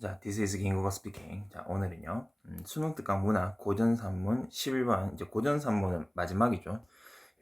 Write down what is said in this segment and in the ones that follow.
자, This is 김국어 스피킹. 자, 오늘은요. 음, 수능 특강 문화 고전 산문 11번 이제 고전 산문은 마지막이죠.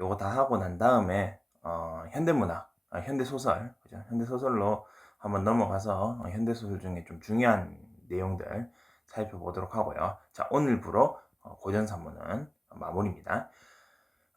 요거 다 하고 난 다음에 어, 현대 문화, 아, 현대 소설, 그죠? 현대 소설로 한번 넘어가서 어, 현대 소설 중에 좀 중요한 내용들 살펴보도록 하고요. 자, 오늘부로 어, 고전 산문은 마무리입니다.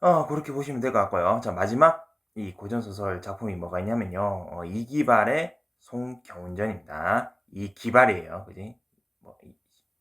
어, 그렇게 보시면 될 것 같고요. 자, 마지막 이 고전 소설 작품이 뭐가 있냐면요. 어, 이기발의 송경운전입니다. 이 기발이에요. 그지? 뭐, 이,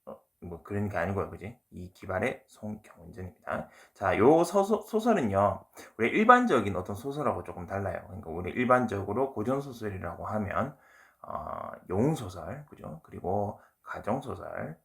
어, 뭐 그런 게 아니고요. 그지? 이 기발의 송경운전입니다. 자, 요 소설, 소설은요. 우리 일반적인 어떤 소설하고 조금 달라요. 그러니까 우리 일반적으로 고전 소설이라고 하면 어, 영웅 소설, 그죠? 그리고 가정 소설,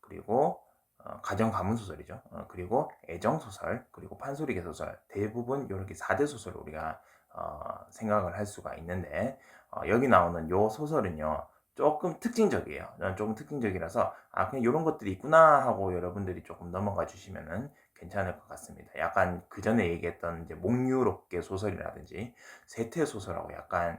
그리고 어, 가정 가문 소설이죠. 어, 그리고 애정 소설, 그리고 판소리계 소설 대부분 이렇게 4대 소설 우리가 어, 생각을 할 수가 있는데 어, 여기 나오는 요 소설은요. 조금 특징적이에요. 조금 특징적이라서 아 그냥 이런 것들이 있구나 하고 여러분들이 조금 넘어가 주시면은 괜찮을 것 같습니다. 약간 그 전에 얘기했던 이제 목유롭게 소설이라든지 세태 소설하고 약간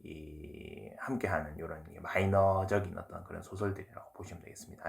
이 함께하는 이런 마이너적인 어떤 그런 소설들이라고 보시면 되겠습니다.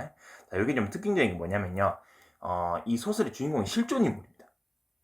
자 여기 좀 특징적인 게 뭐냐면요. 어, 이 소설의 주인공이 실존 인물입니다.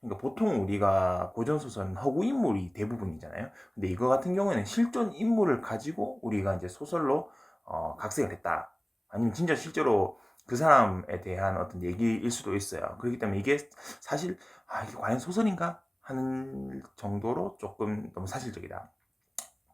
그러니까 보통 우리가 고전 소설은 허구 인물이 대부분이잖아요. 근데 이거 같은 경우에는 실존 인물을 가지고 우리가 이제 소설로 어, 각색을 했다. 아니면 진짜 실제로 그 사람에 대한 어떤 얘기일 수도 있어요. 그렇기 때문에 이게 사실 아 이게 과연 소설인가 하는 정도로 조금 너무 사실적이다.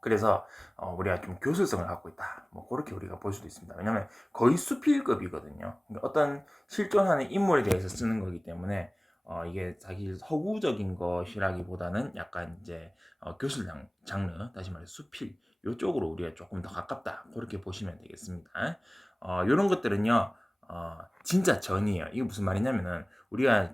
그래서 어, 우리가 좀 교술성을 갖고 있다. 뭐 그렇게 우리가 볼 수도 있습니다. 왜냐하면 거의 수필급이거든요. 그러니까 어떤 실존하는 인물에 대해서 쓰는 거기 때문에 어, 이게 사실 서구적인 것이라기보다는 약간 이제 어, 교술 장, 장르, 다시 말해 수필 이쪽으로 우리가 조금 더 가깝다. 그렇게 보시면 되겠습니다. 어, 이런 것들은요, 어, 진짜 전이에요. 이게 무슨 말이냐면은 우리가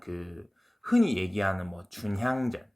그 흔히 얘기하는 뭐 춘향전,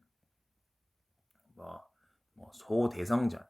뭐, 뭐 소대성전,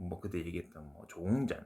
뭐 그때 얘기했던 뭐 조웅전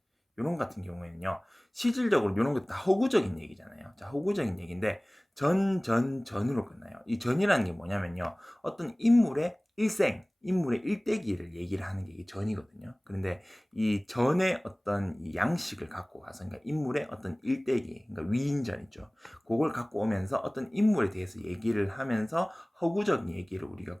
이런 같은 경우에는요 실질적으로 이런 것다 허구적인 얘기잖아요. 자 허구적인 얘기인데 전, 전, 전으로 끝나요. 이 전이라는 게 뭐냐면요 어떤 인물의 일생, 인물의 일대기를 얘기를 하는 게 이게 전이거든요. 그런데 이 전의 어떤 이 양식을 갖고 가서 그러니까 인물의 어떤 일대기, 그러니까 위인전 있죠. 그걸 갖고 오면서 어떤 인물에 대해서 얘기를 하면서 허구적인 얘기를 우리가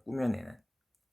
꾸며내는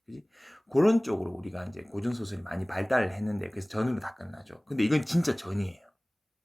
그지? 그런 쪽으로 우리가 이제 고전 소설이 많이 발달을 했는데 그래서 전으로 다 끝나죠. 근데 이건 진짜 전이에요.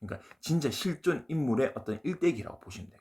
그러니까 진짜 실존 인물의 어떤 일대기라고 보시면 돼요.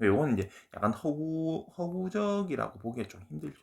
요거는 이제 약간 허구 허구적이라고 보기에 좀 힘들죠.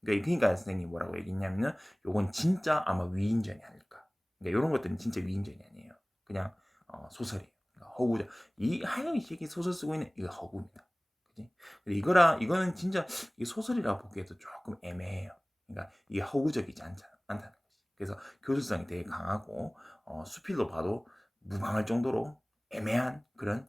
그러니까, 그러니까 선생님이 뭐라고 얘기했냐면은 요건 진짜 아마 위인전이 아닐까. 그러니까 이런 것들은 진짜 위인전이 아니에요. 그냥 어, 소설이에요. 그러니까 허구적. 이 하영이 씨이 소설 쓰고 있는 이거 허구입니다. 그지? 이거랑 이거는 진짜 이 소설이라고 보기에도 조금 애매해요. 그러니까 이게 허구적이지 않잖아, 않다는 거지. 그래서 교수성이 되게 강하고 어, 수필로 봐도 무방할 정도로 애매한 그런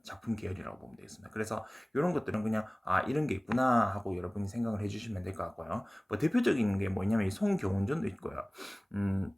작품 계열이라고 보면 되겠습니다. 그래서 이런 것들은 그냥 아 이런 게 있구나 하고 여러분이 생각을 해주시면 될 것 같고요. 뭐 대표적인 게 뭐냐면 이 송경운전도 있고요. 음,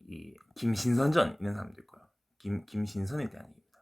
이 김신선전 이런 사람도 있고요. 김 김신선에 대한 얘기입니다.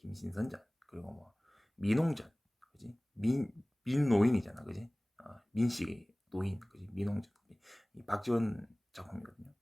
김신선전 그리고 뭐 민홍전 그지 민 민노인이잖아 그지 어, 민씨 노인 그지 민홍전 이 박지원 작품이거든요.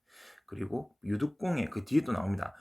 그리고 유득공의 그 뒤에 또 나옵니다.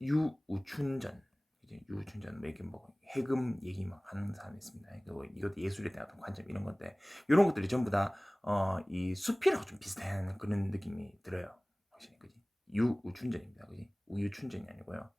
유우춘전 이제 유우춘전 뭐 이렇게 뭐 해금 얘기 막 하는 사람이 있습니다. 그리고 이것도 예술에 대한 관점 이런 건데 이런 것들이 전부 다이 어, 수필하고 좀 비슷한 그런 느낌이 들어요. 확실히 그지 유우춘전입니다. 그지 우유춘전이 아니고요.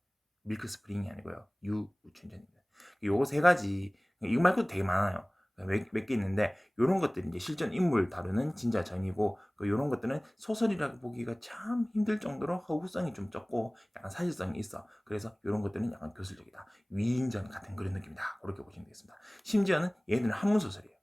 밀크 스프링이 아니고요. 유우춘전입니다. 요거 세 가지 이거 말고도 되게 많아요. 몇 개 있는데 이런 것들이 이제 실전 인물 다루는 진짜 전이고 이런 그 것들은 소설이라고 보기가 참 힘들 정도로 허구성이 좀 적고 약간 사실성이 있어. 그래서 이런 것들은 약간 교술적이다. 위인전 같은 그런 느낌이다. 그렇게 보시면 되겠습니다. 심지어는 얘들은 한문 소설이에요.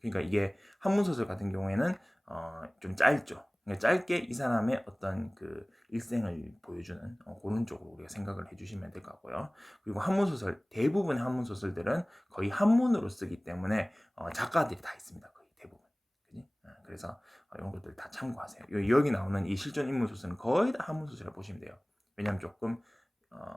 그러니까 이게 한문 소설 같은 경우에는 어, 좀 짧죠. 그러니까 짧게 이 사람의 어떤 그 일생을 보여주는 어, 그런 쪽으로 우리가 생각을 해주시면 될 것 같고요. 그리고 한문 소설 대부분의 한문 소설들은 거의 한문으로 쓰기 때문에 어, 작가들이 다 있습니다. 거의 대부분. 그지? 어, 그래서 어, 이런 것들 다 참고하세요. 여기 나오는 이 실존 인물 소설은 거의 다 한문 소설이라고 보시면 돼요. 왜냐하면 조금 어,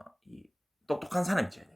이 똑똑한 사람이 지어야 되거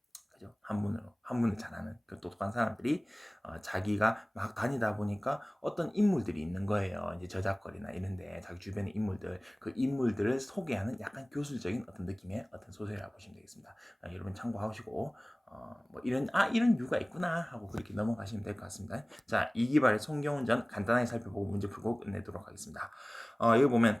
든. 그죠? 한문으로 한문을 잘하는 그 똑똑한 사람들이 어, 자기가 막 다니다 보니까 어떤 인물들이 있는 거예요. 이제 저작거리나 이런데 자기 주변의 인물들 그 인물들을 소개하는 약간 교술적인 어떤 느낌의 어떤 소설이라고 보시면 되겠습니다. 어, 여러분 참고하시고 어, 뭐 이런 아 이런 이유가 있구나 하고 그렇게 넘어가시면 될 것 같습니다. 자 이기발의 송경운전 간단하게 살펴보고 문제 풀고 끝내도록 하겠습니다. 어, 여기 보면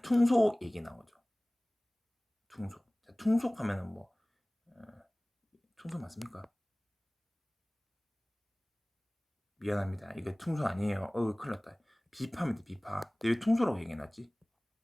퉁속 얘기 나오죠. 퉁속. 자, 퉁속 하면은 뭐 어, 퉁속 맞습니까? 미안합니다. 이거 퉁소 아니에요. 어, 큰일 났다. 비파입니다, 비파. 근데 왜 퉁소라고 얘기해놨지?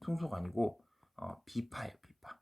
퉁소가 아니고, 어, 비파예요, 비파.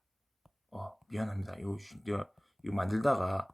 어, 미안합니다. 이거, 이거 만들다가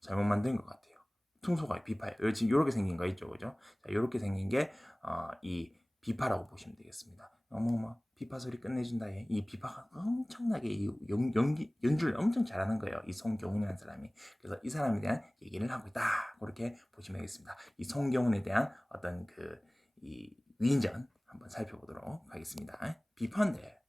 잘못 만든 것 같아요. 퉁소가 비파예요. 여기 지금 이렇게 생긴 거 있죠, 그죠? 자, 이렇게 생긴 게, 어, 이 비파라고 보시면 되겠습니다. 어머머, 비파 소리 끝내준다. 얘. 이 비파가 엄청나게 이 연, 연기, 연주를 엄청 잘하는 거예요. 이 송경훈이라는 사람이. 그래서 이 사람에 대한 얘기를 하고 있다. 그렇게 보시면 되겠습니다. 이 송경훈에 대한 어떤 그, 이 위인전 한번 살펴보도록 하겠습니다. 비파인데,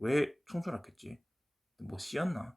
왜 총소랐겠지? 뭐 씌었나?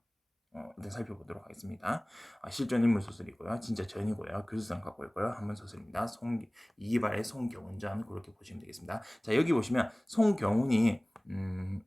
어, 일단 살펴보도록 하겠습니다. 아, 실존 인물 소설이고요. 진짜 전이고요. 교수상 갖고 있고요. 한문 소설입니다. 송, 이기발의 송경훈전 그렇게 보시면 되겠습니다. 자 여기 보시면 송경훈이 음,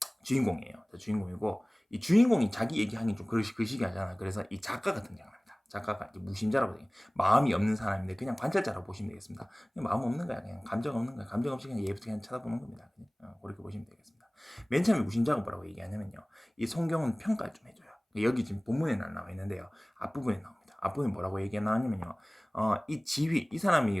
주인공이에요. 자, 주인공이고 이 주인공이 자기 얘기하기 좀 그시, 그시기 하잖아. 그래서 이 작가가 등장합니다. 작가가 무심자라고 돼요. 마음이 없는 사람인데 그냥 관찰자라고 보시면 되겠습니다. 마음 없는 거야. 그냥 감정 없는 거야. 감정 없이 그냥 얘부터 그냥 쳐다보는 겁니다. 그냥. 어, 그렇게 보시면 되겠습니다. 맨 처음에 무심자가 뭐라고 얘기하냐면요. 이 송경훈 평가를 좀 해줘요. 여기 지금 본문에 안 나와 있는데요. 앞부분에 나옵니다. 앞부분에 뭐라고 얘기가 나왔냐면요. 어, 이 지위, 이 사람이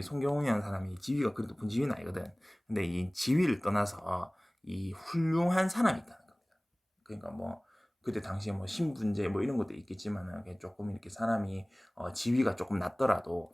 송경훈이라는 사람이 지위가 그리 높은 지위는 아니거든. 근데 이 지위를 떠나서 이 훌륭한 사람이 있다는 겁니다. 그러니까 뭐 그때 당시에 뭐 신분제 뭐 이런 것도 있겠지만은 조금 이렇게 사람이 어, 지위가 조금 낮더라도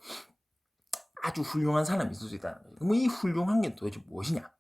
아주 훌륭한 사람이 있을 수 있다는 거죠. 그럼 이 훌륭한 게 도대체 무엇이냐?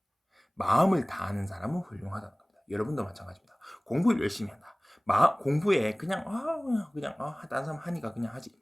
마음을 다하는 사람은 훌륭하다는 겁니다. 여러분도 마찬가지입니다. 공부를 열심히 한다. 마, 공부에 그냥 아 그냥 아 다른 사람 하니까 그냥 하지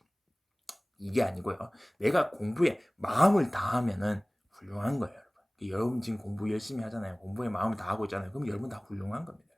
이게 아니고요. 내가 공부에 마음을 다하면은 훌륭한 거예요, 여러분. 지금 공부 열심히 하잖아요. 공부에 마음을 다하고 있잖아요. 그럼 여러분 다 훌륭한 겁니다.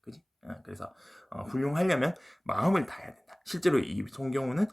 그지? 어, 그래서 어, 훌륭하려면 마음을 다해야 된다. 실제로 이 송경우는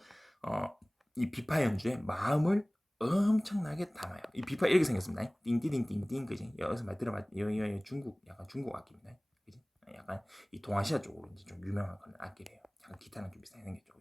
어, 이 비파 연주에 마음을 엄청나게 담아요. 이 비파 이렇게 생겼습니다. 띵띵띵띵띵 그지? 여기서 말 들어봐. 여, 중국 약간 중국 악기입니다. 약간 이 동아시아 쪽으로 이제 좀 유명한 그런 악기래요. 약간 기타랑 좀 비슷하게 생겼죠.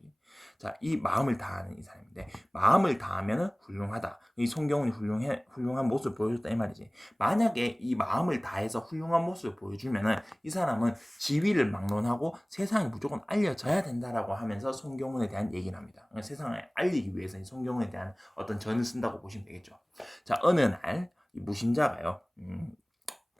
자, 이 마음을 다하는 이 사람인데 마음을 다하면은 훌륭하다. 이 송경훈이 훌륭해 훌륭한 모습을 보여줬다 이 말이지. 만약에 이 마음을 다해서 훌륭한 모습을 보여주면은 이 사람은 지위를 막론하고 세상에 무조건 알려져야 된다라고 하면서 송경훈에 대한 얘기를 합니다. 그러니까 세상에 알리기 위해서 이 송경훈에 대한 어떤 전을 쓴다고 보시면 되겠죠. 자, 어느 날 이 무신자가요. 음,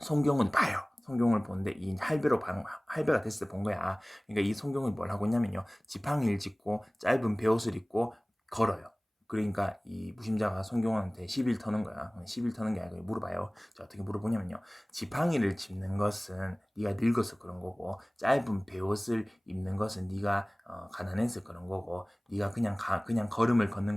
송경훈 봐요. 성경을 보는데 이 할배로 방, 할배가 됐을 때 본 거야. 그러니까 이 성경을 뭘 하고 있냐면요. 지팡이를 짚고 짧은 베옷을 입고 걸어요. 그러니까 이 무심자가 성경한테 시비를 터는 거야. 시비를 터는 게 아니고 물어봐요. 자, 어떻게 물어보냐면요. 지팡이를 짚는 것은 네가 늙어서 그런 거고 짧은 베옷을 입는 것은 네가 어, 가난해서 그런 거고 네가 그냥 가, 그냥 걸음을 걷는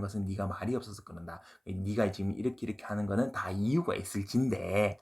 것은 네가 말이 없어서 그런다. 네가 지금 이렇게 이렇게 하는 거는 다 이유가 있을진데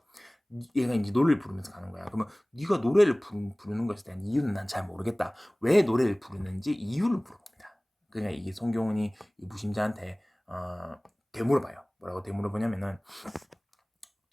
얘가 이제 노래를 부르면서 가는 거야. 그러면 네가 노래를 부르, 는 것에 대한 이유는 난 잘 모르겠다. 왜 노래를 부르는지 이유를 물어봅니다. 그러니까 이게 송경훈이 이 무심자한테 어, 되물어봐요. 뭐라고 되물어보냐면은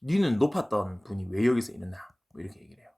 니는 높았던 분이 왜 여기서 있느냐? 뭐 이렇게 얘기를 해요.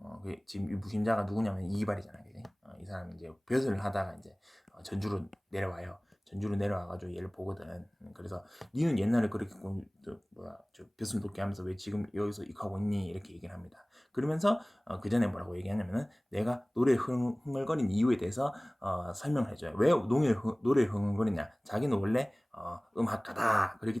어, 그 지금 이 무심자가 누구냐면 이발이잖아, 그지? 어, 이 사람이 이제 벼슬을 하다가 이제 어, 전주로 내려와요. 전주로 내려와가지고 얘를 보거든. 음, 그래서 니는 옛날에 그렇게 뭐야 저 벼슬 높게 하면서 왜 지금 여기서 익하고 있니 이렇게 얘기를 합니다. 그러면서 어, 그 전에 뭐라고 얘기하냐면은 내가 노래 흥, 흥얼거린 이유에 대해서 어, 설명을 해줘요. 왜 노래 노래 흥얼거리냐? 자기는 원래 어, 음악가다 그렇기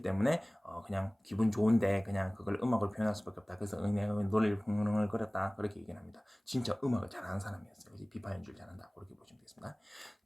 때문에 어, 그냥 기분 좋은데 그냥 그걸 음악을 표현할 수밖에 없다. 그래서 내가 노래를 흥얼거렸다 그렇게 얘기를 합니다. 진짜 음악을 잘하는 사람이었어요. 비파 연주를 잘한다 그렇게 보시면 되겠습니다.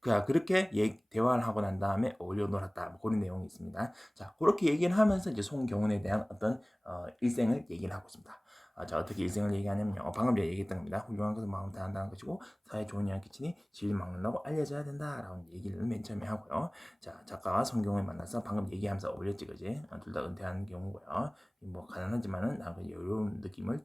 그 그렇게 얘, 대화를 하고 난 다음에 어울려 놀았다 뭐 그런 내용이 있습니다. 자 그렇게 얘기를 하면서 이제 송경훈에 대한 어떤 어, 일생을 얘기를 하고 있습니다. 아, 자 어떻게 일생을 얘기하냐면요. 어, 방금 제가 얘기했던 겁니다. 훌륭한 것은 마음 다한다는 것이고 사회 좋은 영향 끼치니 지위를 막는다고 알려져야 된다라는 얘기를 맨 처음에 하고요. 자 작가와 성경을 만나서 방금 얘기하면서 어울렸지 그지? 어, 둘다 은퇴한 경우고요. 뭐 가난하지만은 나그 여유로운 느낌을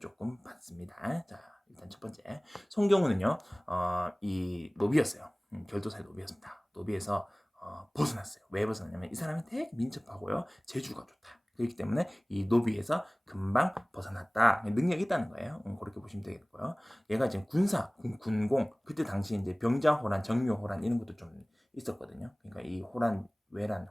조금 받습니다. 자 일단 첫 번째 송경우는요 어, 이 노비였어요. 음, 결도사의 노비였습니다. 노비에서 어, 벗어났어요. 왜 벗어났냐면 이 사람이 되게 민첩하고요. 재주가 좋다. 그렇기 때문에 이 노비에서 금방 벗어났다. 능력이 있다는 거예요. 음, 그렇게 보시면 되겠고요. 얘가 지금 군사, 군, 군공, 그때 당시 이제 병자호란, 정묘호란 이런 것도 좀 있었거든요. 그러니까 이 호란, 외란,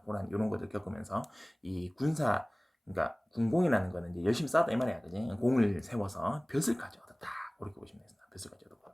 호란 이런 것들 겪으면서 이 군사, 그러니까 군공이라는 거는 이제 열심히 싸웠다 이 말이야, 그지? 공을 세워서 벼슬까지 얻었다. 그렇게 보시면 되겠습니다. 벼슬까지 얻었고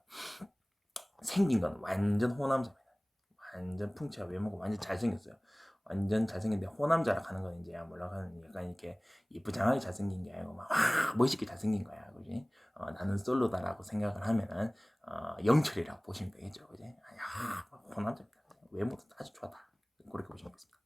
생긴 건 완전 호남자입니다. 완전 풍채와 외모가 완전 잘생겼어요. 완전 잘생긴데 호남자라 하는 건 이제 뭐라 하는 약간 이렇게 이쁘장하게 잘생긴 게 아니고 막 와, 멋있게 잘생긴 거야, 그지? 어, 나는 솔로다라고 생각을 하면은 어, 영철이라고 보시면 되겠죠, 그지? 야, 호남자입니다. 외모도 아주 좋다. 그렇게 보시면 되겠습니다.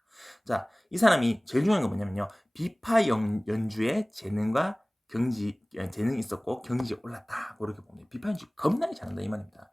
자, 이 사람이 제일 중요한 건 뭐냐면요, 비파 연, 연주에 재능과 경지 어, 재능이 있었고 경지에 올랐다. 그렇게 보면 비파 연주 겁나게 잘한다 이 말입니다.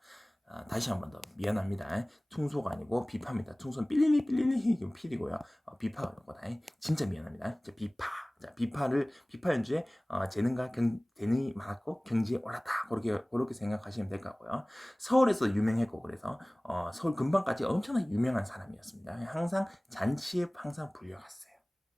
아, 다시 한 번 더 미안합니다. 퉁소가 아니고 비파입니다. 퉁소는 삘리리 삘리리 이건 필이고요. 어, 비파가 거다. 진짜 미안합니다. 자, 비파. 자, 비파를 비파 연주에 어, 재능과 경, 재능이 많았고 경지에 올랐다. 그렇게 그렇게 생각하시면 될 것 같고요. 서울에서 유명했고 그래서 어, 서울 근방까지 엄청나게 유명한 사람이었습니다. 항상 잔치에 항상 불려갔어요.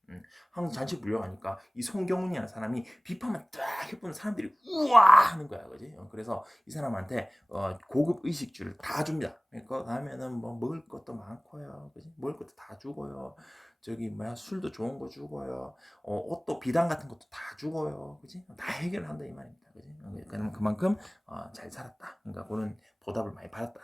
음, 항상 잔치 불려가니까 이 송경훈이라는 사람이 비파만 딱 해보는 사람들이 우와 하는 거야, 그지? 어, 그래서 이 사람한테 어, 고급 의식주를 다 줍니다. 그러니까 가면은 뭐 먹을 것도 많고요, 그지? 먹을 것도 다 주고요. 저기 뭐야 술도 좋은 거 주고요. 어, 옷도 비단 같은 것도 다 주고요, 그지? 다 해결한다 이 말입니다, 그지? 그러면 그만큼 어, 잘 살았다. 그러니까 그런 보답을 많이 받았다,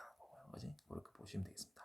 그지? 그렇게 보시면 되겠습니다.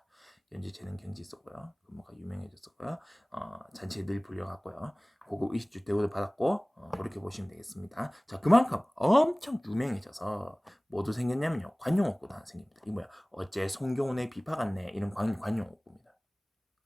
연지 재능 경지 있었고요. 뭐가 유명해졌었고요. 어, 잔치에 늘 불려갔고요. 고급 의식주 대우를 받았고 어, 그렇게 보시면 되겠습니다. 자 그만큼 엄청 유명해져서 뭐도 생겼냐면요. 관용옥구도 하나 생깁니다. 이 뭐야? 어째 송경훈의 비파 같네 이런 관, 관용옥구입니다.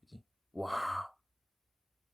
그지? 와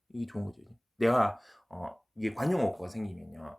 이게 좋은 거죠. 내가 어, 이게 관용옥구가 생기면요.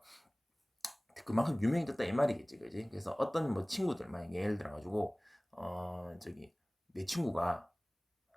그만큼 유명해졌다 이 말이겠지, 그지? 그래서 어떤 뭐 친구들 만약에 예를 들어 가지고 어 저기 내 친구가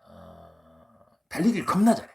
어, 달리기를 겁나 잘해.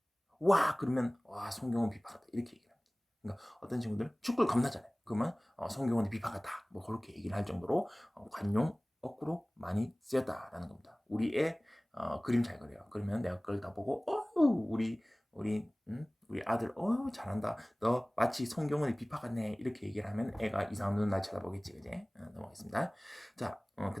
와 그러면 와 송경원 비파같다 이렇게 얘기를 합니다. 그러니까 어떤 친구들은 축구를 겁나 잘해. 그러면 어, 송경원이 비파같다. 뭐 그렇게 얘기를 할 정도로 어, 관용 어구로 많이 쓰였다라는 겁니다. 우리 애 어, 그림 잘 그려요. 그러면 내가 그걸 다 보고 어우 우리 우리 음? 우리 아들 어우 잘한다. 너 마치 송경원이 비파 같네 이렇게 얘기를 하면 애가 이상한 눈날 쳐다보겠지 그제 어, 넘어가겠습니다. 자 어, 그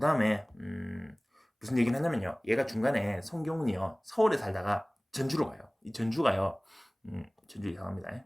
다음에 음, 무슨 얘기를 하냐면요. 얘가 중간에 송경훈이요. 서울에 살다가 전주로 가요. 이 전주가요. 음, 전주 이상합니다.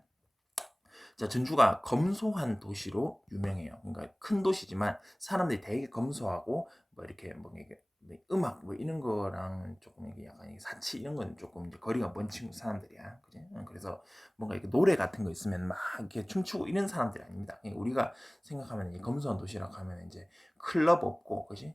자, 전주가 검소한 도시로 유명해요. 그러니까 큰 도시지만 사람들이 되게 검소하고 뭐 이렇게 뭐 이게 뭐 음악 뭐 이런 거랑 조금 이게 약간 사치 이런 건 조금 이제 거리가 먼 친구 사람들이야. 그지? 그래서 뭔가 이렇게 노래 같은 거 있으면 막 이렇게 춤추고 이런 사람들이 아닙니다. 우리가 생각하면 이 검소한 도시라고 하면 이제 클럽 없고, 그지?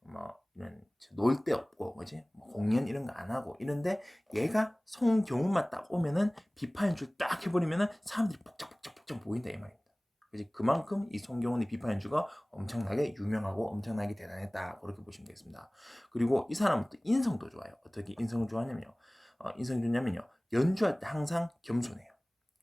뭐 이런 놀 데 없고 뭐지 뭐 공연 이런 거 안 하고 이런데 얘가 송경훈만 딱 오면은 비파인 줄 딱 해버리면은 사람들이 복잡복잡복잡 보인다 이 말입니다. 그지 그만큼 이 송경훈의 비파인 주가 엄청나게 유명하고 엄청나게 대단했다 그렇게 보시면 되겠습니다. 그리고 이 사람은 또 인성도 좋아요. 어떻게 인성을 좋아하냐면요. 어, 인성이 좋냐면요. 연주할 때 항상 겸손해요.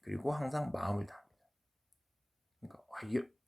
그리고 항상 마음을 다합니다. 그러니까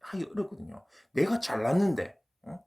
하기 어렵거든요. 내가 잘났는데 어?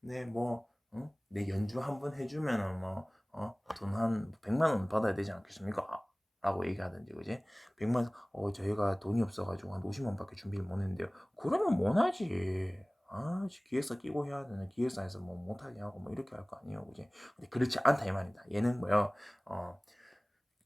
네, 뭐, 어? 내 연주 한 번 해주면은 뭐, 어? 돈한 100만 원 받아야 되지 않겠습니까? 아, 라고 얘기하든지, 그지? 100만, 어, 저희가 돈이 없어가지고 한 50만 밖에 준비를 못 했는데요. 그러면 못하지. 아, 기획사 끼고 해야 되는 기획사에서 뭐 못하게 하고 뭐 이렇게 할 거 아니에요, 그지? 근데 그렇지 않다, 이 말이다. 얘는 뭐요, 어,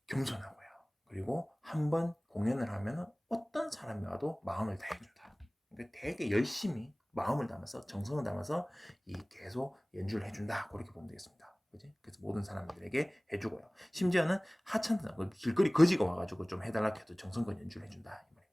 겸손하고요. 그리고 한 번 공연을 하면은 어떤 사람이 와도 마음을 다해준다. 그러니까 되게 열심히 마음을 담아서 정성을 담아서 이 계속 연주를 해준다 그렇게 보면 되겠습니다. 그지? 그래서 모든 사람들에게 해주고요. 심지어는 하찮다 그 길거리 거지가 와가지고 좀 해달라 해도 정성껏 연주를 해준다 이 말입니다.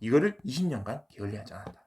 이거를 20년간 게을리하지 않았다.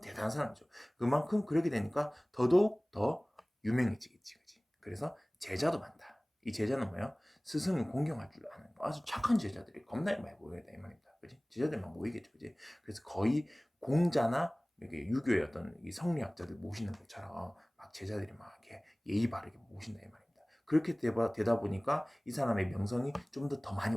대단한 사람이죠. 그만큼 그렇게 되니까 더더욱 더 유명해지겠지, 그지? 그래서 제자도 많다. 이 제자는 뭐예요? 스승을 공경할 줄 아는 아주 착한 제자들이 겁나게 많이 모여야 이 말입니다. 그지? 제자들만 모이겠죠, 그지? 그래서 거의 공자나 이게 유교의 어떤 이 성리학자들 모시는 것처럼 막 제자들이 막 이렇게 예의 바르게 모신다 이 말입니다. 그렇게 되다, 보니까 이 사람의 명성이 좀 더 더 많이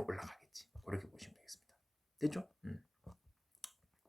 올라가겠지. 그렇게 보시면 되겠습니다. 됐죠? 음.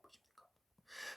보시면 될까.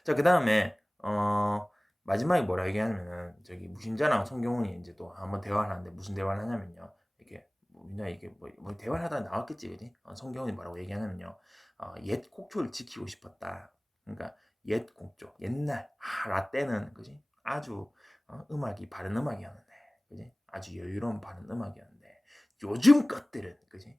자, 그 다음에 어, 마지막에 뭐라 얘기하냐면은 저기 무신자랑 성경훈이 이제 또 한번 대화를 하는데 무슨 대화를 하냐면요. 이게 우리나 이게 뭐, 뭐 대화를 하다 나왔겠지, 그지? 어, 성경훈이 뭐라고 얘기하냐면요. 어, 옛 곡초를 지키고 싶었다. 그러니까 옛 곡조, 옛날 아, 라떼는 그지? 아주 어, 음악이 바른 음악이었는데, 그지? 아주 여유로운 바른 음악이었는데 요즘 것들은 그지?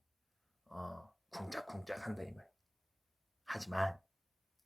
어, 쿵짝쿵짝 한다 이 말. 하지만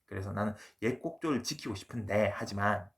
그래서 나는 옛 곡조를 지키고 싶은데 하지만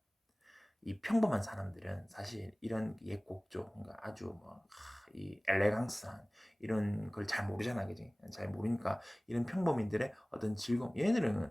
이 평범한 사람들은 사실 이런 옛 곡조, 그러니까 아주 뭐 이 엘레강스한 이런 걸 잘 모르잖아, 그지? 잘 모르니까 이런 평범인들의 어떤 즐거움, 얘네들은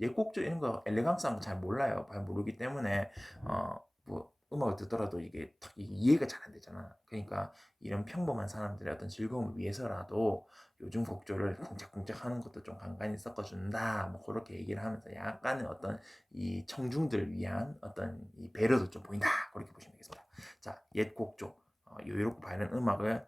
옛 곡조 이런 거 엘레강스한 거 잘 몰라요, 잘 모르기 때문에 어뭐 음악을 듣더라도 이게 탁 이해가 잘 안 되잖아. 그러니까 이런 평범한 사람들의 어떤 즐거움을 위해서라도 요즘 곡조를 쿵짝쿵짝 하는 것도 좀 간간히 섞어준다. 뭐 그렇게 얘기를 하면서 약간의 어떤 이 청중들을 위한 어떤 이 배려도 좀 보인다. 그렇게 보시면 되겠습니다. 자, 옛 곡조, 어, 여유롭고 밝은 음악을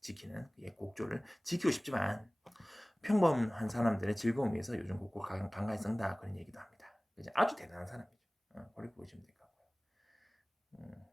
지키는 옛 곡조를 지키고 싶지만 평범한 사람들의 즐거움 위해서 요즘 곡조 간간히 쓴다. 그런 얘기도 합니다. 아주 대단한 사람이죠. 어, 그렇게 보시면 됩니다. 음.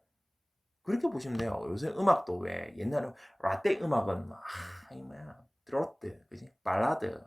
그렇게 보시면 돼요. 요새 음악도 왜 옛날에 라떼 음악은 막 아, 이 뭐야 트로트, 그지? 발라드,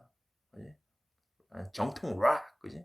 그지? 아, 정통 락, 그지?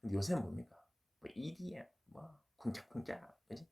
근데 요새는 뭡니까? 뭐 EDM, 뭐 쿵짝쿵짝, 그지?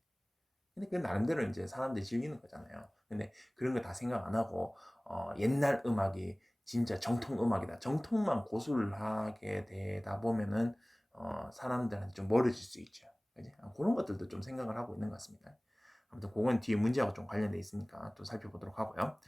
근데 그 나름대로 이제 사람들이 즐기는 거잖아요. 근데 그런 거 다 생각 안 하고 어, 옛날 음악이 진짜 정통 음악이다. 정통만 고수를 하게 되다 보면은 어, 사람들한테 좀 멀어질 수 있죠. 그지? 아, 그런 것들도 좀 생각을 하고 있는 것 같습니다. 아무튼 그건 뒤에 문제하고 좀 관련돼 있으니까 또 살펴보도록 하고요.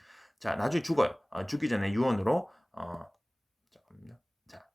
자, 나중에 죽어요. 어, 죽기 전에 유언으로 어, 잠깐만요. 자,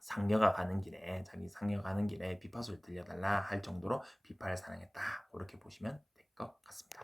상녀가 가는 길에 자기 상녀가 가는 길에 비파소를 들려달라 할 정도로 비파를 사랑했다. 그렇게 보시면 될 것 같습니다.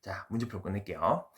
자, 문제표 끝낼게요.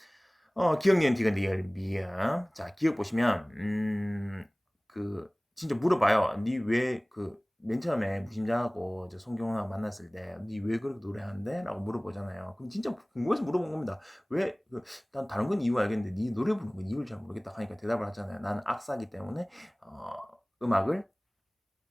어, 기억, 니은, 디귿, 리얼, 미음. 자, 기억 보시면 음, 그 진짜 물어봐요. 니 왜 그 맨 처음에 무신자하고 이제 송경호랑 만났을 때 니 왜 그렇게 노래하는데? 라고 물어보잖아요. 그럼 진짜 궁금해서 물어본 겁니다. 왜? 그, 난 다른 건 이유 알겠는데 니 노래 부르는 건 이유를 잘 모르겠다 하니까 대답을 하잖아요. 나는 악사기 때문에 어, 음악을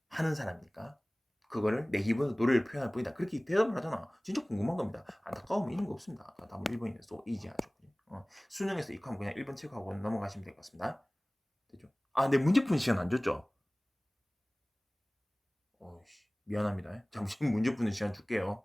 하는 사람이니까 그거를 내 기분으로 노래를 표현할 뿐이다. 그렇게 대답을 하잖아. 진짜 궁금한 겁니다. 안타까우면 이런 거 없습니다. 답은 1번이네. 소 이지하죠. 어, 수능에서 이거 하면 그냥 1번 체크하고 넘어가시면 될 것 같습니다. 되죠? 아, 내 문제 푸는 시간 안 줬죠? 어이씨, 미안합니다. 잠시 문제 푸는 시간 줄게요.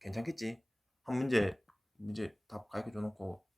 괜찮겠지? 한 문제, 문제 답 가르쳐 줘놓고, 아,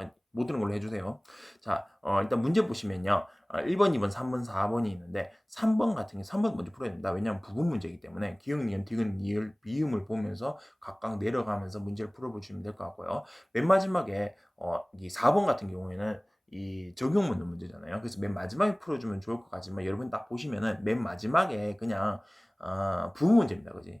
못 들은 걸로 해주세요. 자, 어, 일단 문제 보시면요. 어, 1번, 2번, 3번, 4번이 있는데, 3번 같은 게 3번 먼저 풀어야 됩니다. 왜냐하면 부분 문제이기 때문에, 기억, 니은, 디귿, 니을, 비음을 보면서 각각 내려가면서 문제를 풀어보시면 될 것 같고요. 맨 마지막에, 어, 이 4번 같은 경우에는 이 적용 묻는 문제잖아요. 그래서 맨 마지막에 풀어주면 좋을 것 같지만 여러분 딱 보시면은 맨 마지막에 그냥 어, 부분 문제입니다. 그지?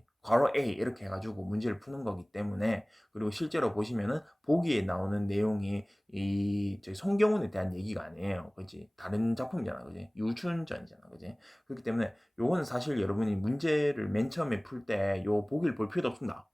괄호 A 이렇게 해가지고 문제를 푸는 거기 때문에 그리고 실제로 보시면은 보기에 나오는 내용이 이 저희 송경훈에 대한 얘기가 아니에요. 그지? 다른 작품이잖아. 그지? 유춘전이잖아. 그지? 그렇기 때문에 요거는 사실 여러분이 문제를 맨 처음에 풀 때 요 보기를 볼 필요도 없습니다.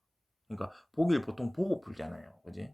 그러니까 보기를 보통 보고 풀잖아요. 그지?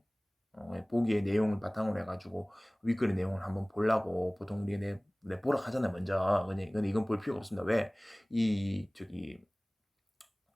어, 예, 보기의 내용을 바탕으로 해가지고 윗글의 내용을 한번 보려고 보통 우리 내, 내 보러 가잖아요 먼저 근데 이건 볼 필요가 없습니다 왜 이 저기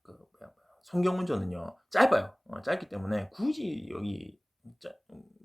그 뭐야 성경 문제는요 짧아요. 어, 짧기 때문에 굳이 여기 짜,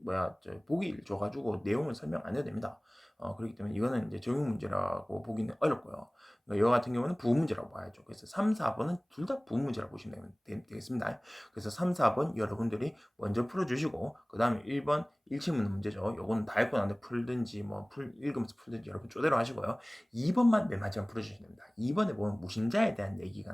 뭐야 저 보기 줘가지고 내용을 설명 안 해도 됩니다 어, 그렇기 때문에 이거는 이제 적용 문제라고 보기는 어렵고요 그러니까 이거 같은 경우는 부분 문제라고 봐야죠. 그래서 3, 4번은 둘 다 부분 문제라고 보시면 되 겠습니다. 그래서 3, 4번 여러분들이 먼저 풀어주시고 그 다음에 1번 1치문 문제죠. 요거는 다 읽고 나는데 풀든지 뭐 풀, 읽으면서 풀든지 여러분 쪼대로 하시고요. 2번만 맨 마지막 풀어주시면 됩니다. 2번에 보면 무심자에 대한 얘기가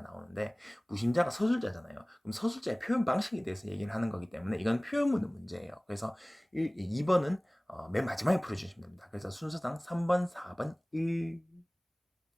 나오는데 무심자가 서술자잖아요. 그럼 서술자의 표현 방식에 대해서 얘기를 하는 거기 때문에 이건 표현 묻는 문제예요. 그래서 1, 2번은 어, 맨 마지막에 풀어주시면 됩니다. 그래서 순서상 3번, 4번, 1,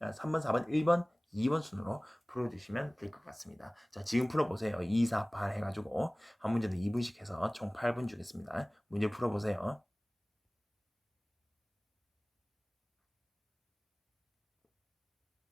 3번, 4번, 1번, 2번 순으로 풀어주시면 될 것 같습니다. 자, 지금 풀어보세요. 2, 4, 8 해가지고 한 문제는 2분씩 해서 총 8분 주겠습니다. 문제 풀어보세요.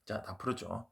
자, 다 풀었죠?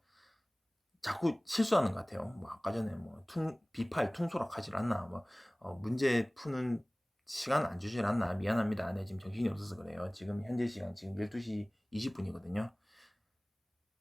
자꾸 실수하는 것 같아요. 뭐 아까 전에 뭐 퉁, 비팔 퉁소락 하질 않나, 뭐 어, 문제 푸는 시간 안 주질 않나 미안합니다. 네, 지금 정신이 없어서 그래요. 지금 현재 시간 지금 12시 20분이거든요.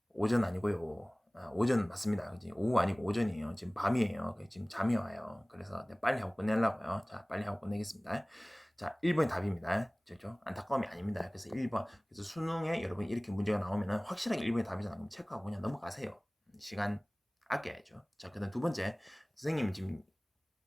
오전 아니고요. 아, 오전 맞습니다. 오후 아니고 오전이에요. 지금 밤이에요. 지금 잠이 와요. 그래서 내가 빨리 하고 끝내려고요. 자, 빨리 하고 끝내겠습니다. 자, 1번이 답입니다. 그죠? 안타까움이 아닙니다. 그래서 1번. 그래서 수능에 여러분 이렇게 문제가 나오면은 확실하게 1번이 답이잖아. 그럼 체크하고 그냥 넘어가세요. 시간 아껴야죠. 자, 그 다음 두 번째. 선생님이 지금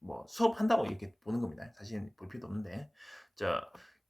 뭐 수업한다고 이렇게 보는 겁니다. 사실 볼 필요도 없는데. 저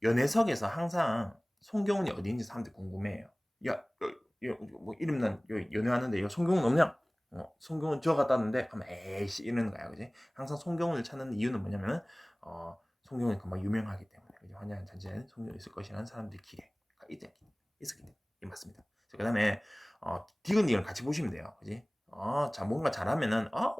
연애석에서 항상 송경훈이 어디 있는지 사람들이 궁금해해요. 야, 여, 여, 뭐 이름 난 여, 연애하는데 여 송경훈 없냐? 어, 송경훈 저 갔다 왔는데 하면 에이씨 이러는 거야, 그지? 항상 송경훈을 찾는 이유는 뭐냐면 어, 송경훈이 그만 유명하기 때문에 그지? 환장한 잔재는 송경훈이 있을 것이라는 사람들이 기대가 있대, 있었기 때문에 이 맞습니다. 자, 그다음에 어, 디귿니을 같이 보시면 돼요, 그지? 어, 자 뭔가 잘하면은 아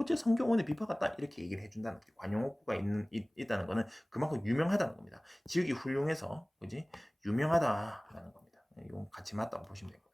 어제 성경원의 비파 같다 이렇게 얘기를 해준다는 거지. 관용어구가 있는 있, 있다는 거는 그만큼 유명하다는 겁니다. 지역이 훌륭해서 그지 유명하다라는 겁니다. 이건 같이 맞다고 보시면 되고요.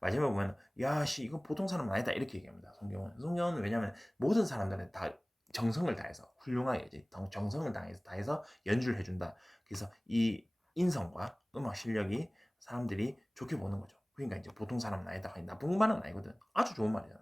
마지막에 보면 야 씨 이거 보통 사람 아니다 이렇게 얘기합니다. 성경은 성경은 왜냐하면 모든 사람들은 다 정성을 다해서 훌륭하게 정성을 다해서 다해서 연주를 해준다. 그래서 이 인성과 음악 실력이 사람들이 좋게 보는 거죠. 그러니까 이제 보통 사람은 아니다. 나쁜 말은 아니거든. 아주 좋은 말이잖아요. 그지?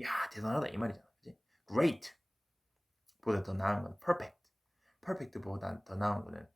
야 대단하다 이 말이잖아. 그지? Great 보다 더 나은 건 perfect. perfect보다 더 나은 거는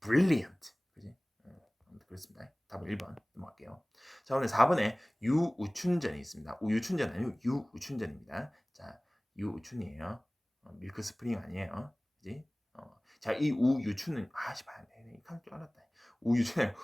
brilliant. 그지? 음, 그렇습니다. 답은 1번 넘어갈게요. 자 오늘 4번에 유우춘전이 있습니다. 우유춘전 아니고 유우춘전입니다. 자 유우춘이에요. 어, 밀크 스프링 아니에요. 그지? 어, 자이 우유춘은 아씨 봐야 돼. 이탈 줄 알았다. 우유춘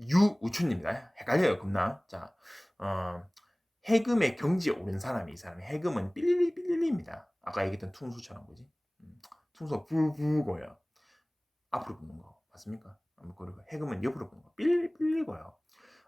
유우춘입니다. 헷갈려요, 겁나. 자, 어, 해금의 경지에 오른 사람이 이 사람이 해금은 삐리리 삐리리입니다. 아까 얘기했던 퉁수처럼 그지? 음, 퉁수가 불불고요. 앞으로 붙는 거 맞습니까? 그리고 해금은 옆으로 붙는 거 삐리리 삐리리고요.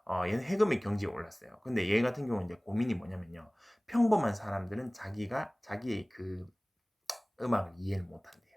어, 얘는 해금의 경지에 올랐어요. 근데 얘 같은 경우는 이제 고민이 뭐냐면요. 평범한 사람들은 자기가 자기의 그 음악을 이해를 못한대요.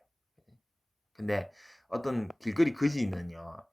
근데 어떤 길거리 거지는요.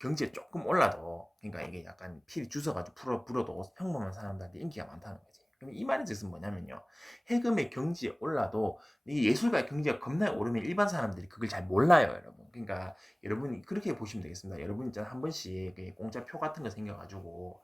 경지에 조금 올라도 그러니까 이게 약간 필이 주워가지고 풀어 불어도 평범한 사람들한테 인기가 많다는 거지. 그럼 이 말의 뜻은 뭐냐면요. 해금의 경지에 올라도 이 예술가의 경지가 겁나 오르면 일반 사람들이 그걸 잘 몰라요, 여러분. 그러니까 여러분이 그렇게 보시면 되겠습니다. 여러분 있잖아 한 번씩 공짜 표 같은 거 생겨가지고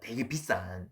되게 비싼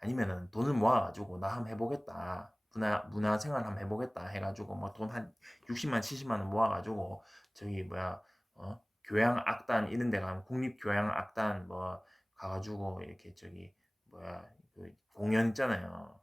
아니면은 돈을 모아가지고 나 한번 해보겠다. 문화 문화 생활 한번 해보겠다 해가지고 뭐 돈 한 60만 70만 원 모아가지고 저기 뭐야 어 교양악단 이런 데 가면 국립교양악단 뭐 가가지고 이렇게 저기 뭐야 그 공연 있잖아요.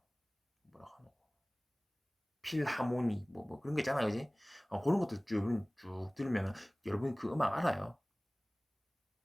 뭐라 하노? 필하모니 뭐, 뭐 그런 게 있잖아 그지? 어, 그런 것들 쭉 여러분 쭉 들으면 여러분 그 음악 알아요?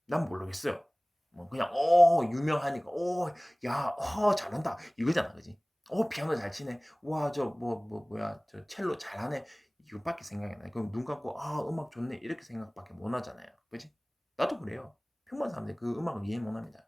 난 모르겠어요. 뭐 그냥 어 유명하니까 어야 어 잘한다 이거잖아 그지? 어 피아노 잘 치네. 와 저 뭐뭐 뭐, 야저 첼로 잘하네. 이거밖에 생각이 안 나요. 그럼 눈 감고 아 음악 좋네 이렇게 생각밖에 못 하잖아요. 그지? 나도 그래요. 평범한 사람들 그 음악을 이해 못 합니다.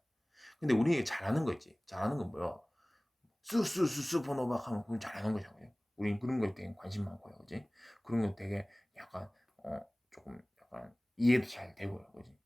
근데 우리 잘하는 거 있지. 잘하는 건 뭐야? 수수수 슈퍼노박 하면 그건 잘하는 거잖아요. 우린 그런 거에 되게 관심 많고요. 그지? 그런 거 되게 약간 어 조금 약간 이해도 잘 되고요. 그지?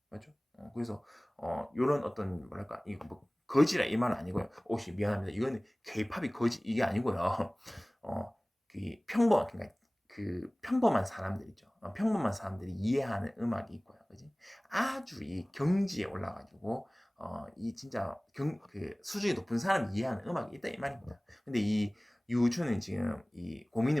맞죠? 어, 그래서 어 요런 어떤 뭐랄까 이거 뭐 거지라 이 말은 아니고요. 오씨 미안합니다. 이거는 케이팝이 거지 이게 아니고요. 어그 평범 그러니까 그 평범한 사람들이죠. 어, 평범한 사람들이 이해하는 음악이 있고요. 그지? 아주 이 경지에 올라가지고 어, 이 진짜 경, 그 수준이 높은 사람이 이해하는 음악이 있다 이 말입니다. 근데 이 유우춘은 지금 이 고민이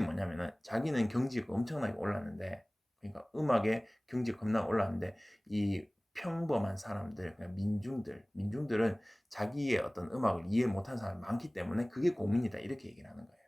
뭐냐면은 자기는 경지가 엄청나게 올랐는데 그러니까 음악의 경지가 겁나 올랐는데 이 평범한 사람들, 그냥 민중들, 민중들은 자기의 어떤 음악을 이해 못한 사람이 많기 때문에 그게 고민이다 이렇게 얘기를 하는 거예요.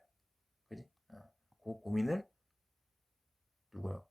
그지? 어, 그 고민을 누구요?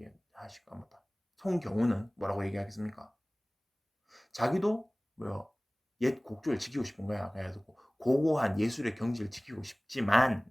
예, 아씨 까먹다. 송경우는 뭐라고 얘기하겠습니까? 자기도 뭐요? 옛 곡조를 지키고 싶은 거야. 그래서 고고한 예술의 경지를 지키고 싶지만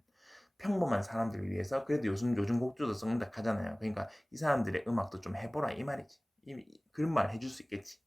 평범한 사람들을 위해서 그래도 요즘 요즘 곡조도 썩는다 하잖아요. 그러니까 이 사람들의 음악도 좀 해보라 이 말이지. 이, 그런 말 해줄 수 있겠지.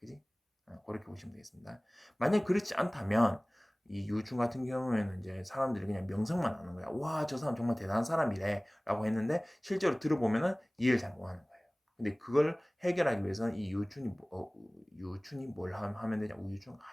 그지? 어, 그렇게 보시면 되겠습니다. 만약 그렇지 않다면 이 유충 같은 경우에는 이제 사람들이 그냥 명성만 하는 거야. 와, 저 사람 정말 대단한 사람이래. 라고 했는데, 실제로 들어보면은 이해를 잘 못 하는 거예요. 근데 그걸 해결하기 위해서는 이 유춘이, 뭐, 어, 유춘이 뭘 하면 되냐, 우유춘, 아,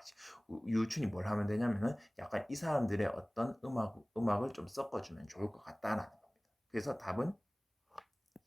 유춘이 뭘 하면 되냐면은 약간 이 사람들의 어떤 음악, 음악을 좀 섞어주면 좋을 것 같다라는 겁니다. 그래서 답은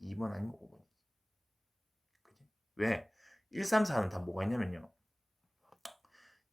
2번 아니면 5번이지. 그지? 왜? 1, 3, 4는 다 뭐가 있냐면요.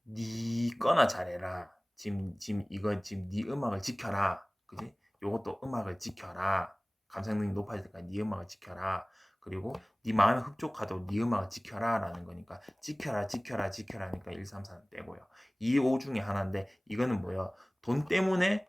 니 거나 잘해라. 지금 지금 이거 지금 네 음악을 지켜라. 그지? 요것도 음악을 지켜라. 감상 능력이 높아질 때까지 네 음악을 지켜라. 그리고 네 마음에 흡족하도록 네 음악을 지켜라 라는 거니까 지켜라 지켜라 지켜라 니까 1, 3, 4는 빼고요. 2, 5 중에 하나인데 이거는 뭐야? 돈 때문에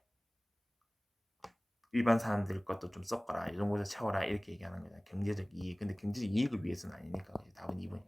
일반 사람들 것도 좀 섞어라. 이 정도에서 채워라. 이렇게 얘기하는 거잖아. 경제적 이익. 근데 경제적 이익을 위해서는 아니니까. 그지? 답은 2번이야.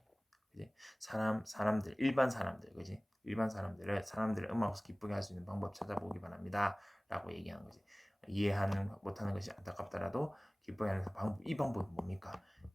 그지? 사람, 사람들, 일반 사람들. 그지? 일반 사람들을, 사람들을 음악으로 기쁘게 할 수 있는 방법 찾아보기 바랍니다. 라고 얘기하는 거지. 이해하는, 못하는 것이 안타깝더라도 기쁘게 하는 방법, 이 방법은 뭡니까?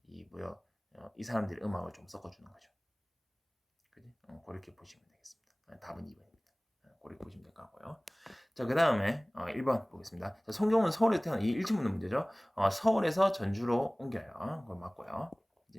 이, 뭐요? 어, 이 사람들의 음악을 좀 섞어주는 거죠. 그지? 어, 그렇게 보시면 되겠습니다. 어, 답은 2번입니다. 어, 그렇게 보시면 될 것 같고요. 자, 그 다음에 어, 1번 보겠습니다. 자, 성경은 서울에 태어난 이 일치문는 문제죠. 어, 서울에서 전주로 옮겨요. 그거 맞고요.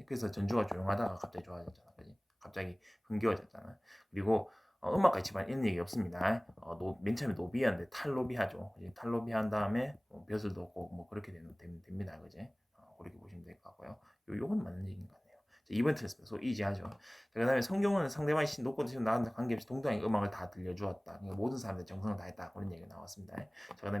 그래서 전주가 조용하다가 갑자기 좋아졌잖아. 그지? 갑자기 흥겨워졌잖아. 그리고 어, 음악가 집안 이런 얘기 없습니다. 어, 노, 맨 처음에 노비였는데 탈노비하죠. 탈노비한 다음에 뭐 벼슬도 없고 뭐 그렇게 되면 됩니다. 그지? 어, 그렇게 보시면 될 것 같고요. 요, 요건 맞는 얘기인 것 같네요. 자, 2번 틀렸습니다. 소 이지하죠. 그 다음에 성경은 상대방이 신 높고 지금 나한테 관계없이 동등하게 음악을 다 들려주었다. 그러니까 모든 사람들 정성을 다했다. 그런 얘기가 나왔습니다. 자, 그 다음에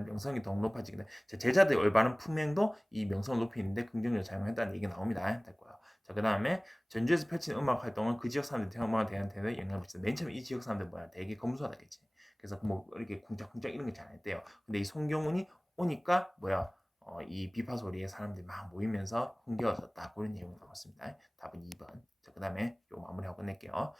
명성이 더욱 높아지기 때문에 제자들의 올바른 품행도 이 명성을 높이는데 긍정적으로 작용했다는 얘기가 나옵니다. 됐고요. 자, 그 다음에 전주에서 펼치는 음악 활동은 그 지역 사람들 음악에 대한 대한 영향을 미친다. 맨 처음에 이 지역 사람들 뭐야? 되게 검소하다겠지. 그래서 뭐 이렇게 쿵짝쿵짝 이런 게잘안 했대요. 근데 이 송경훈이 오니까 뭐야? 어, 이 비파 소리에 사람들이 막 모이면서 흥겨워졌다. 그런 내용이 나왔습니다. 답은 2번. 자, 그 다음에 요 마무리하고 끝낼게요.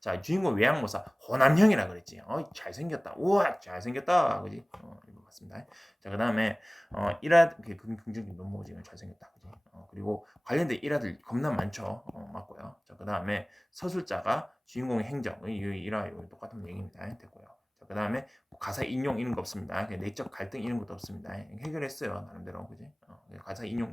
자, 주인공 외양모사 호남형이라 그랬지. 어, 잘생겼다. 우와, 잘생겼다. 그지? 어, 이거 맞습니다. 자, 그 다음에 어, 일화 그 긍정적인 너무 지금 잘생겼다. 그지? 어, 그리고 관련된 일화들 겁나 많죠. 어, 맞고요. 자, 그 다음에 서술자가 주인공의 행정, 이 일화 요 똑같은 얘기입니다. 됐고요. 그 다음에 뭐 가사 인용 이런 거 없습니다. 내적 갈등 이런 것도 없습니다. 해결했어요 나름대로 그지? 어, 가사 인용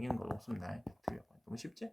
이런 거 없습니다. 틀려. 너무 쉽지?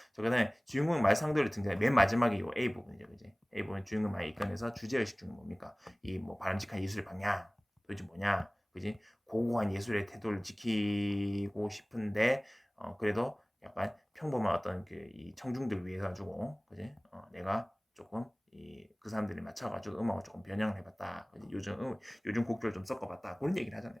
자 그 다음에 주인공 말상도를 등장해 맨 마지막에 이 A 부분이죠, 그지? A 부분 주인공 말 이끌면서 주제 의식 중은 뭡니까? 이 뭐 바람직한 예술의 방향 도대체 뭐냐, 그지? 고고한 예술의 태도를 지키고 싶은데 어, 그래도 약간 평범한 어떤 그 이 청중들 위해 가지고 그지? 어, 내가 조금 이그 사람들이 맞춰가지고 음악을 조금 변형을 해봤다. 그지? 요즘 음, 요즘 곡들을 좀 섞어봤다. 그런 얘기를 하잖아요.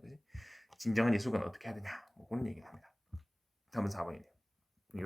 그지? 진정한 예술가는 어떻게 해야 되냐? 뭐 그런 얘기를 합니다. 다음은 4번이네요.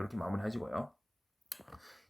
이렇게 마무리하시고요.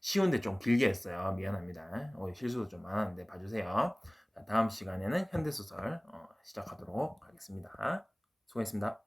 쉬운데 좀 길게 했어요. 미안합니다. 어, 실수도 좀 많았는데 봐주세요. 자, 다음 시간에는 현대소설 어, 시작하도록 하겠습니다. 수고했습니다.